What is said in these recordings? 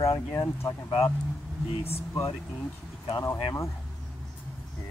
Again, talking about the Spud Inc. Econo Hammer.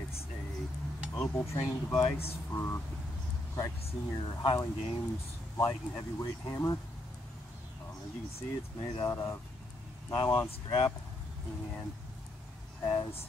It's a mobile training device for practicing your Highland Games light and heavyweight hammer. Um, as you can see, it's made out of nylon strap and has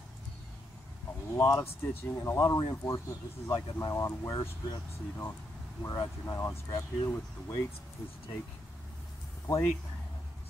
a lot of stitching and a lot of reinforcement. This is like a nylon wear strip, so you don't wear out your nylon strap here with the weights because you take the plate,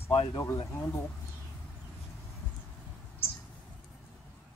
slide it over the handle,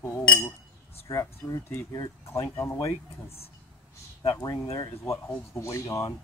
pull the strap through till you hear it clank on the weight because that ring there is what holds the weight on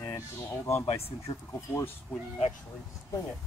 and it'll hold on by centrifugal force when you actually spin it.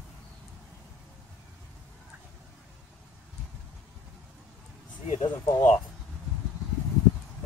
See, it doesn't fall off.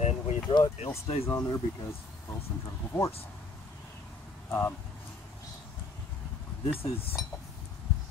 And when you throw it, it stays on there because of centrifugal force. Um, this is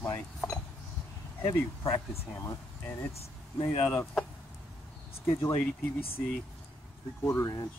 my heavy practice hammer, and it's made out of Schedule 80 PVC, three quarter inch,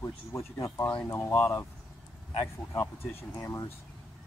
which is what you're going to find on a lot of actual competition hammers.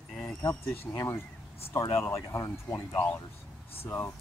And competition hammers start out at like $120. So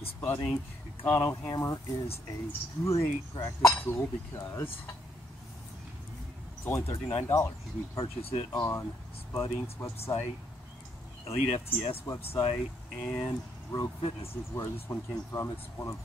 the Spud Inc. Econo hammer is a great practice tool because it's only $39. You can purchase it on Spud Inc.'s website, Elite FTS website, and Rogue Fitness is where this one came from. It's one of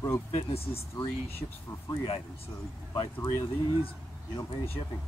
Rogue Fitness's three ships for free items. So you buy three of these, you don't pay any shipping.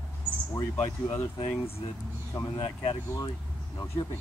Or you buy two other things that come in that category, no shipping.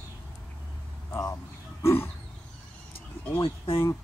Um, the only thing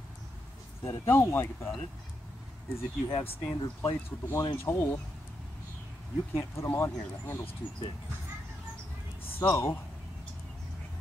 that I don't like about it is if you have standard plates with the one inch hole, you can't put them on here. The handle's too thick. So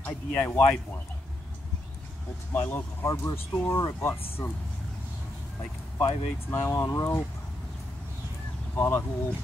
I DIY'd one. Went to my local hardware store. I bought some like 5 8 nylon rope. Bought a little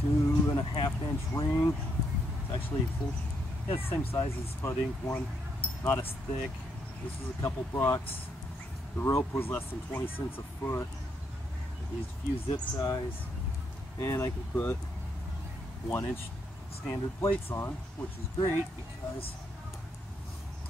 two and a half inch ring. It's actually full, yeah, same size as Spud Inc. one, not as thick. This is a couple bucks. The rope was less than 20 cents a foot. I used a few zip ties, and I can put one inch standard plates on, which is great because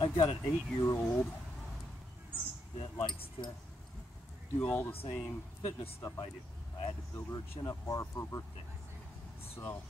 I've got an eight year old that likes to do all the same fitness stuff I do. I had to build her a chin up bar for her birthday. So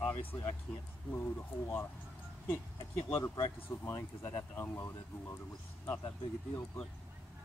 obviously I can't load a whole lot of, can't, I can't let her practice with mine because I'd have to unload it and load it, which is not that big a deal, but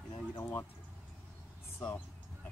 you know, you don't want to. So I've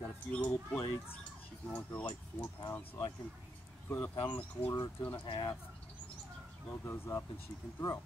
got a few little plates. She can only throw like four pounds, so I can put a pound and a quarter, two and a half, load those up and she can throw.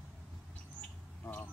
Um,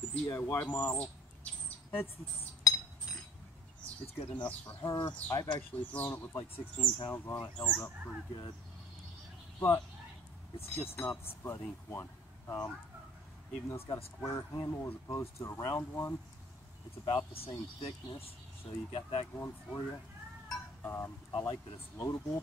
the DIY model, it's, it's good enough for her. I've actually thrown it with like 16 pounds on it, held up pretty good. But it's just not the Spud Inc. one. Um, even though it's got a square handle as opposed to a round one, it's about the same thickness. So you got that going for you. Um, I like that it's loadable.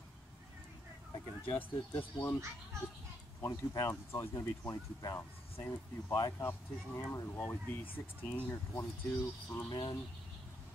I can adjust it. This one is 22 pounds. It's always going to be 22 pounds. Same if you buy a competition hammer, it will always be 16 or 22 for men.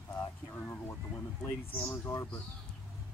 Uh, I can't remember what the women's ladies hammers are, but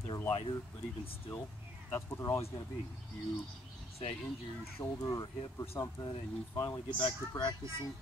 they're lighter, but even still, that's what they're always going to be. If you say injure your shoulder or hip or something and you finally get back to practicing,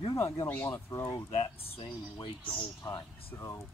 you're not going to want to throw that same weight the whole time. So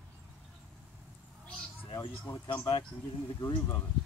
say I just want to come back and get into the groove of it.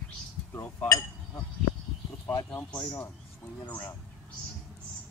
Throw five, put a five pound plate on, swing it around.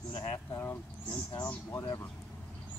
Two and a half pound, 10 pounds, whatever.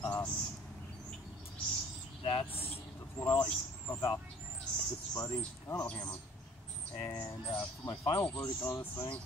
Um, that's, that's what I like about this Inc. Econo hammer. And uh, for my final verdict on this thing,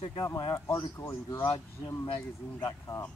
check out my article in GarageGymMagazine.com.